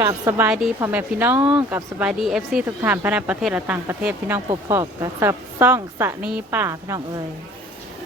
กับสบายดีพ่อแม่พี่น้องกับสบายดีเอฟซีทุกท่านภายในประเทศและต่างประเทศพี่น้องปกพอบกับสับซ่องสะนีป่าพี่น้องเอ่ย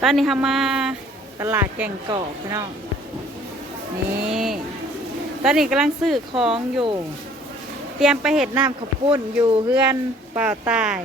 ตอนนี้เขามาตลาดแก่งกอกพี่น้องนี่ตอนนี้กำลังซื้อของอยู่ เตรียมไปเห็ดน้ำข้าวปุ้นอยู่เฮือนเป่าตาย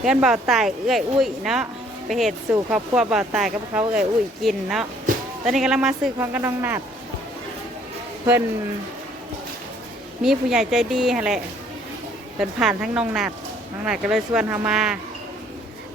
เฮือนเป่าตายเอื้อยอุ้ยเนาะไปเห็ดสู่ครอบครัวเป่าตายกับเขาเอื้อยอุ้ยกินเนาะตอนนี้กำลังมาซื้อของกับน้องนัดเพิ่น มีผู้ใหญ่ใจดีฮะแหละเป็นผ่านทั้งน้องหนัดน้องหนัดก็เลยชวนเฮามา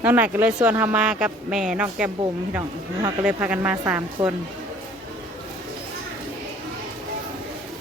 น้องหนัดก็เลยชวนเฮามากับแม่น้องแก้มบุ๋มพี่น้องเราก็เลยพากันมาสามคน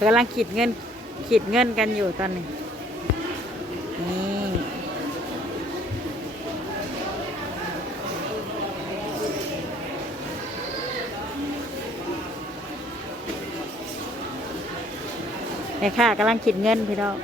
กำลังขีดเงินขีดเงินกันอยู่ตอนนี้ ม่ค่ะกำลังขีดเงินพี่น้อง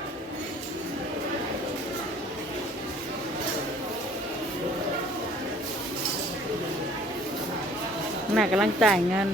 หนักกำลังจ่ายเงิน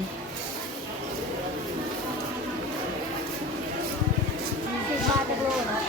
สิบบาทจะโลนะ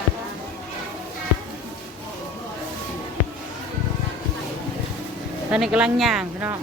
ตอนนี้กำลังย่างพี่น้อง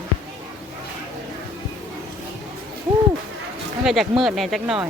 ฮู้มันก็จากมืดเนี่ยจักหน่อย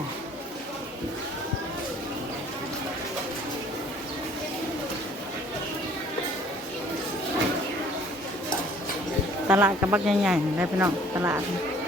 ตลาดกับบักใหญ่ๆเลยพี่น้องตลาด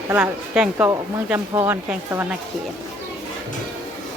ตลาดแก่งเกาะเมืองจำพรแข่งสวรรณเขต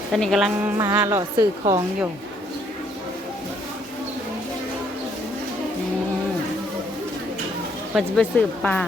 ตอนนี้กำลังมาหล่อซื้อของอยู่อืมเพิ่นจะไปสืบปลา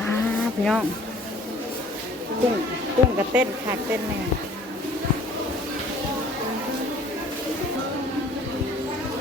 ปลาพี่น้อง กุ้งกุ้งกับเต้นขากเต้นแน่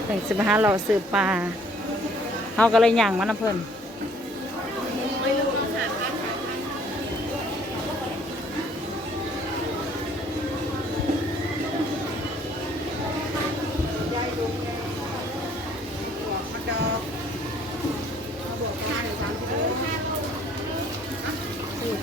ถึงสิบห้าเราสืบปลาเขาก็เลยย่างมันนะเพิ่น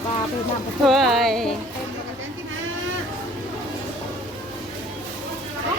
ปลาไปนำเฮ้ย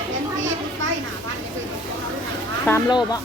เห็นซีดใบหนาบ้านนี่คือหนาบ้านสามโลบ่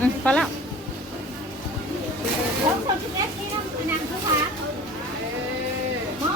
อืมพอแล้วแล้วคนที่เล็กนี่น้ำนังคือพัก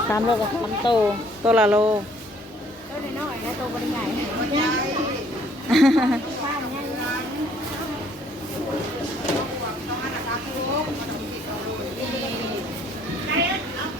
สามโลกับสามโตตัวละโลตัวน้อยๆนะตัวบริใหญ่ใหญ่ป้าใหญ่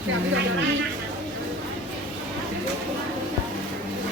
เ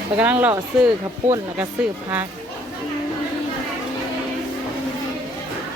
รากำลังรอซื้อขับปุ้นแล้วก็ซื้อพัก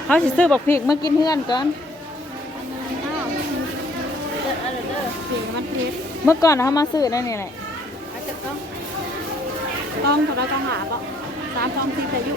เขาสิซื้อบักพริกมากินเฮือนก่อนอ้าวเด้อเด้อเด้อเสียงมันเพชรเมื่อก่อนเขามาซื้อนั่นนี่แหละอาจจะต้องต้องเท่าไรต้องหาบ่สามสองสี่อายุ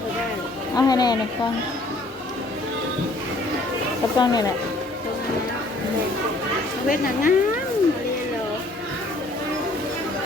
ไม่ได้เอาให้แน่หนึ่งกล้องกับกล้องนี่แหละ เวทนังงามเรียนเหรอ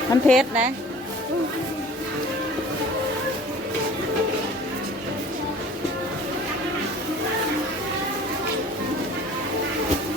มันเพชรนะ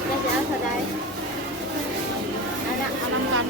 จะจะเอาเท่าไรอันนั้นเอานำกัน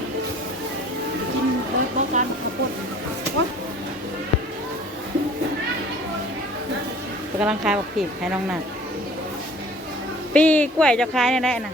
กินเบิร์ดบอกกันขอบคุณวะกำลังขายบักพริกให้น้องหนัดปีกล้วยจะขายเนี่ยได้นะ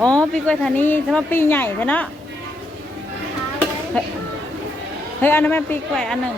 อ๋อปีกล้วยทานีแต่ว่าปีใหญ่เถอะเนาะเฮ้ยอันนั้นแม่ปีกล้วยอันหนึ่ง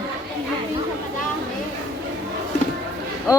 โอ้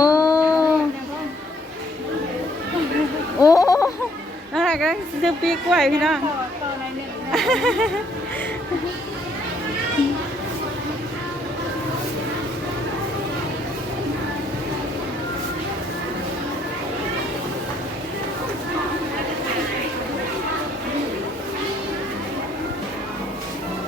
โอ้น่ารักจังซื้อปีกล้วยพี่น้อง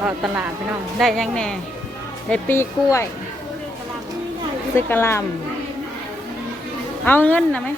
ต่อต่อในหนึ่งเราตลาดพี่น้อง ได้ยังแน่ ได้ปีกล้วยซื้อกะหลำเอาเงินนะไหม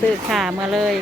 ซื้อขามาเลย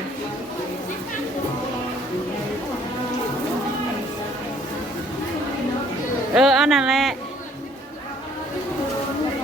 เออเอานั่นแหละ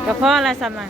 กระเพาะอะไรสำนัก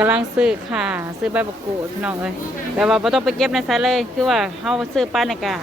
กำลังซื้อค่ะ ซื้อใบประกูดพี่น้องเอ้ยแต่ว่าไม่ต้องไปเก็บในไซเลย คือว่าเขาซื้อป้านกะ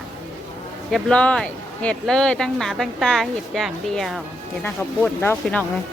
เรียบร้อยเห็ดเลยตั้งหนาตั้งตาเห็ดอย่างเดียวเห็ดหน้าเขาปุ้นแล้วพี่น้องเอ้ย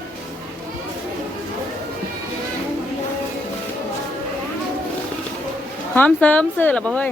หอมเสริมซื้อหรอบ่เฮ้ย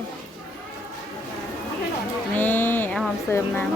นี่เอาหอมเสริมน้ำ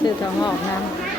ซื้อถั่วงอกน้ำ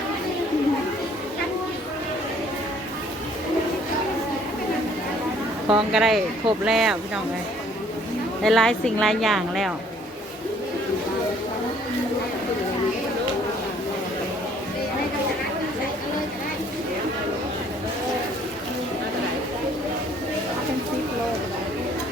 คองก็ได้ครบแล้วพี่น้องเลยได้หลายสิ่งหลายอย่างแล้ว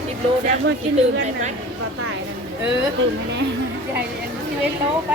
สิบโลแซ่บเมื่อกินเดือนไหมก็ตายนั่นเออตื่นไหมแน่ใหญ่อันที่เล็กโลไป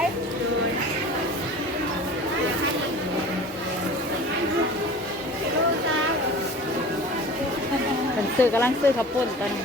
นซื้อกำลังซื้อข้าวปุ้นตอนนี้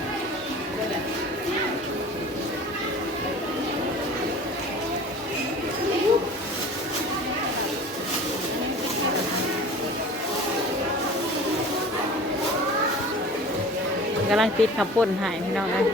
กำลังติดข้าวปุ้นหายพี่น้องเลย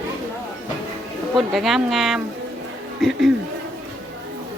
ข้าวปุ้นจะงามงาม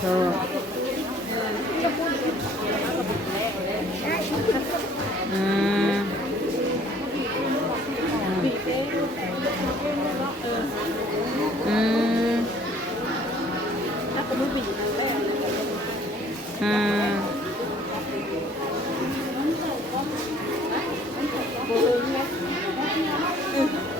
โธ่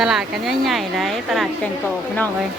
ตลาดกันใหญ่ๆเลยตลาดแกงกอกพี่น้องเอ้ย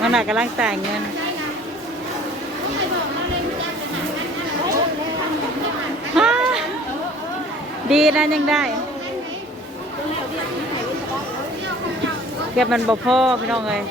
มันน่ะกำลังจ่ายเงินดีนะยังได้เก็บมันบ่พ่อพี่น้องเลย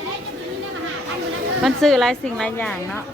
มันซื้อหลายสิ่งหลายอย่างเนาะ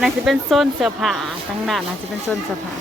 อันนี้จะเป็นโซนเสื้อผ้าทั้งนั้นนะจะเป็นโซนเสื้อผ้า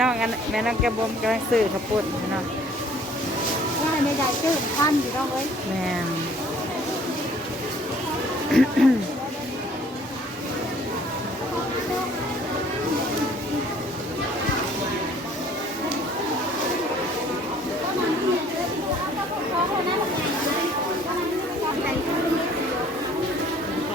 น้องอันแม่น้องแกบมกำลังซื้อข้าวปุ้นเนาะว่าในใหญ่เจ้าพันอยู่ต้องเอ้ยแม่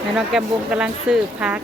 แม่น้องแกมบุมกำลังซื้อพัก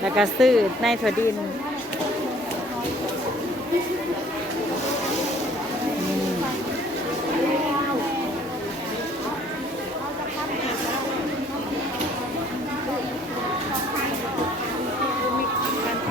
แล้วก็ซื้อในถั่วดิน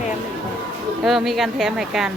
นี่เออ มีการแถมให้กัน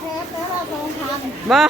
แทบแล้วเราสองพันบ่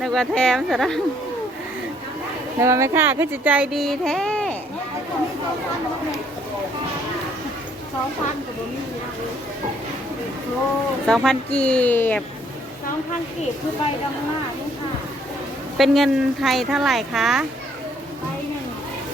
นึกว่าแถมซะแล้วนึกว่าไม่ค่าคือจิตใจดีแท้ สองพันกับบุมีโลสองพันกีบสองพันกีบคือไปดังหน้านี่ค่ะเป็นเงินไทยเท่าไหร่คะไปหนึ่ง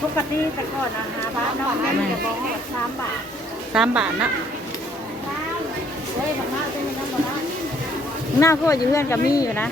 สปกติแต่ก่อนนะหาบาทเนาะแม่จะบอกว่าสามบาทสามบาทนะเฮ้ยของมาเป็นยังไงบ้างหน้าก็ว่าอยู่เพื่อนกับมี่อยู่นะ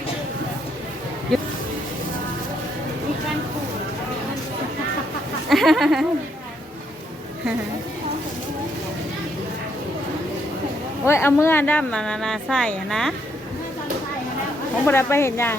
อยู่มีการปลูก โอ้ย เอาเมื่อดั้มมานานาใส่อะนะผมบ่ได้ไปเห็นยัง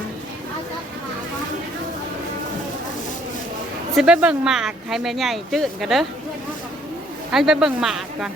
สิไปเบิ่งหมากให้แม่ใหญ่จืดกันเด้อเอาไปเบิ่งหมากก่อน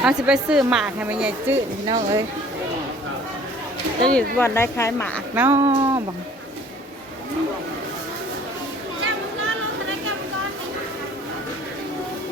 เอาสิไปซื้อหมากให้แม่ใหญ่จืดพี่น้องเอ้ยจะอยู่วันได้ขายหมากเนาะบอก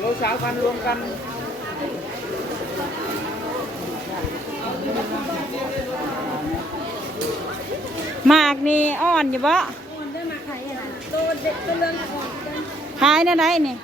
โล สาวพันรวมกันหมากนี่อ่อนอยู่บ่ได้มาขายอะไรตัวเด็กตัวเรื่องก่อนขายได้ไดนี่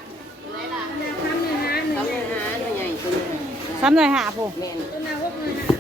ทำเนี่ยนหนึ่งทำอาหารใหญ่ตัวนี้สามหน่วยหาผู้แม่นตัวนาหก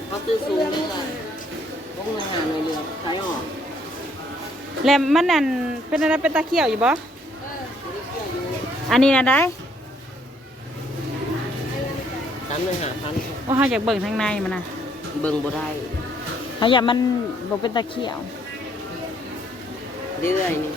เขาซื้อสูงเลยพวกเงินหาหน่อยเรือขายออกแล้วมันนั่นเป็นอะไรเป็นตะเขียวอยู่บ่อันนี้นะได้ ทำเลยหาพันว่าเขาอยากเบิ่งทางในมันนะเบิ่งบ่ได้เขาอยากมันบ่เป็นตะเขียวเรื่อยๆนี่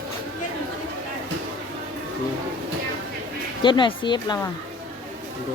นี่เจ็ดหน่วยซีฟแล้วอะดู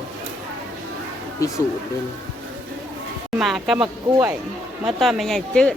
พิสูจน์ด้วยนี่หมากกับหมากกล้วยเมื่อตอนแม่ใหญ่จืด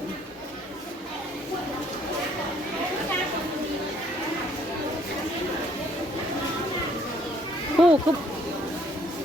ผู้คือ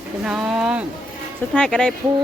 พี่น้อง สุดท้ายก็ได้ผู้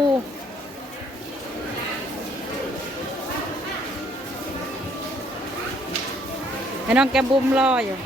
ให้น้องแกมบุมรออยู่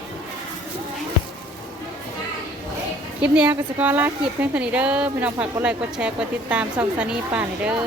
คลิปนี้ครับก็จะขอลาคลิปเพียงเท่านี้เด้อพี่น้องฝากกดไลค์กดแชร์กดติดตามช่องซานีป่าหน่อยเด้อ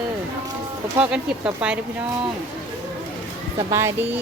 พบพอกันคลิปต่อไปเด้อพี่น้อง สบายดี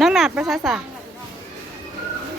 น้องหนาดประชาสะ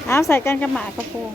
เอาใส่กันกระหมากระโปรง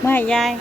เมื่อไหร่ยาย